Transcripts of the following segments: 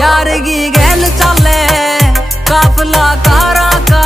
यारगी गैल चाले, काफला कारा का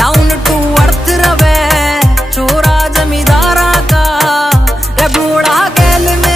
डाउन टू अर्थ रवे, चोरा जमींदारा का रगोड़ा गैल में